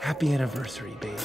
Happy anniversary, babe.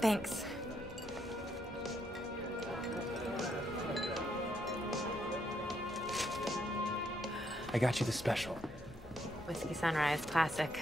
Thanks. I got you the special. Whiskey Sunrise Classic.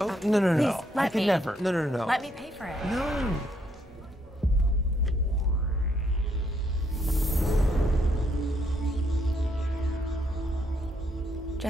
Oh, no, no, no. please, no. I let can me. never. No, no, no, no. Let me pay for it. No.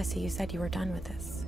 Jesse, you said you were done with this.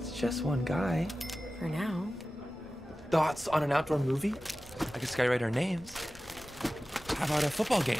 It's just one guy. For now. Thoughts on an outdoor movie? I could skywrite our names. How about a football game?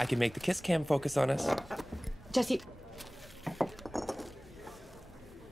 I can make the kiss cam focus on us. Jesse.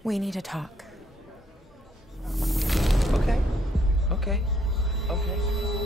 We need to talk. Okay. Okay. Okay.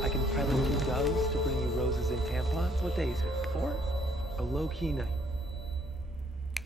I can pilot two doves to bring you roses and tampons. What day is it? Four? A low key night.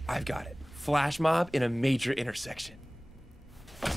I've got it. Flash mob in a major intersection. Are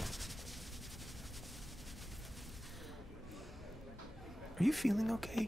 you feeling okay?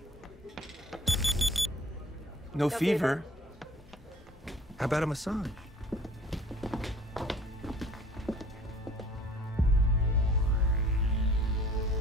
No, fever. How about a massage?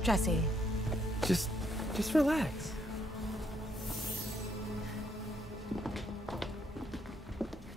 Jesse, Just just relax.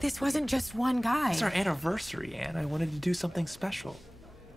This wasn't just one guy. It's our anniversary, Anne. I wanted to do something special.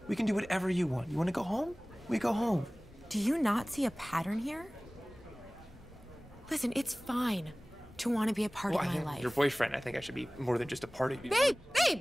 We can do whatever you want. You want to go home? We go home. Do you not see a pattern here? Listen, it's fine to want to be a part Well, of I my think life. your boyfriend. I think I should be more than just a part of you. Babe, babe!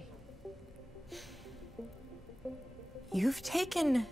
You've taken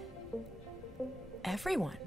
everyone.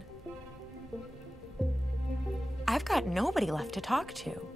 I've got nobody left to talk to.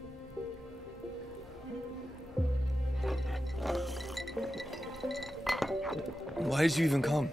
Why did you even come?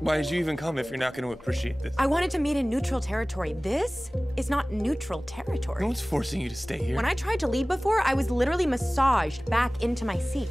Why did you even come if you're not going to appreciate this? I wanted to meet in neutral territory. This is not neutral territory. No one's forcing you to stay here. When I tried to leave before, I was literally massaged back into my seat.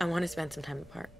I want to spend some time apart.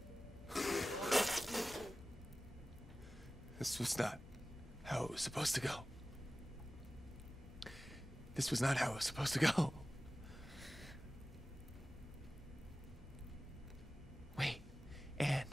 This was not how it was supposed to go. This was not how it was supposed to go. Wait, Anne.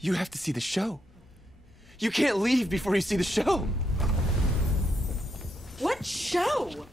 You have to see the show. You can't leave before you see the show. What show?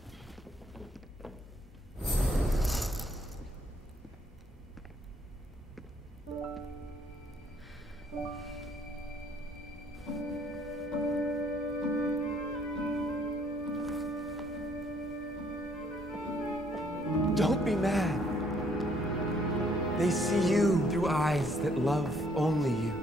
Through eyes that love only you.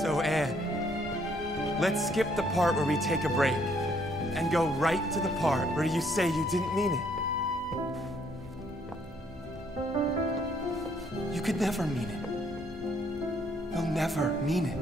So, Anne, let's skip the part where we take a break and go right to the part where you say you didn't mean it. You could never mean it. You'll never mean it.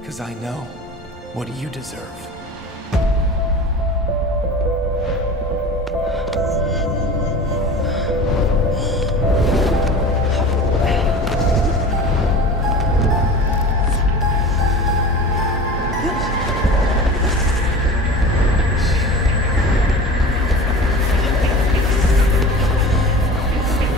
Because I know what you deserve.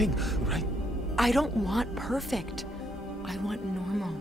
Everything right. I don't want perfect. I want normal.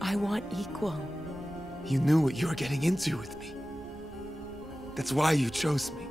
I want equal. You knew what you were getting into with me. That's why you chose me.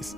Is,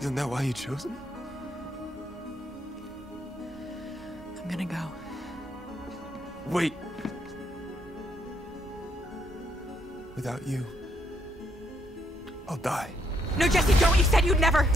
isn't that why you chose me? I'm gonna go. Wait. Without you, I'll die. No, Jesse, don't. You said you'd never.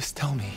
Just tell me.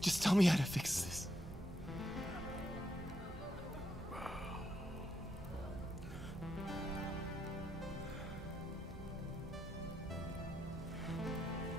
Just tell me how to fix this.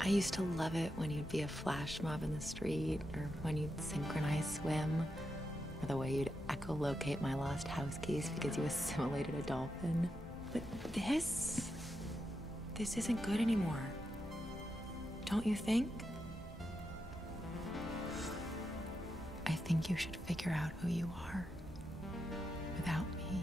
I used to love it when you'd be a flash mob in the street, or when you'd synchronize swim, or the way you'd echolocate my lost house keys because you assimilated a dolphin. But this. this isn't good anymore. Don't you think? I think you should figure out who you are without me.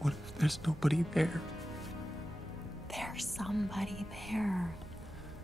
What if there's nobody there? There's somebody there.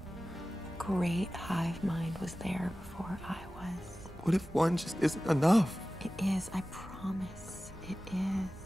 A great hive mind was there before I was. What if one just isn't enough? It is, I promise. It is.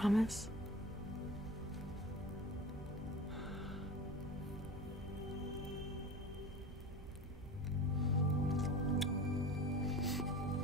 Promise?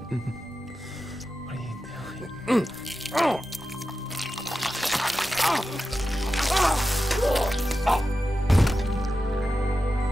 What are you doing?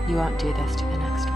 You won't do this to the next one.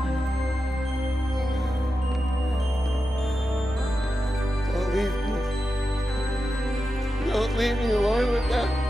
Don't leave me alone with that.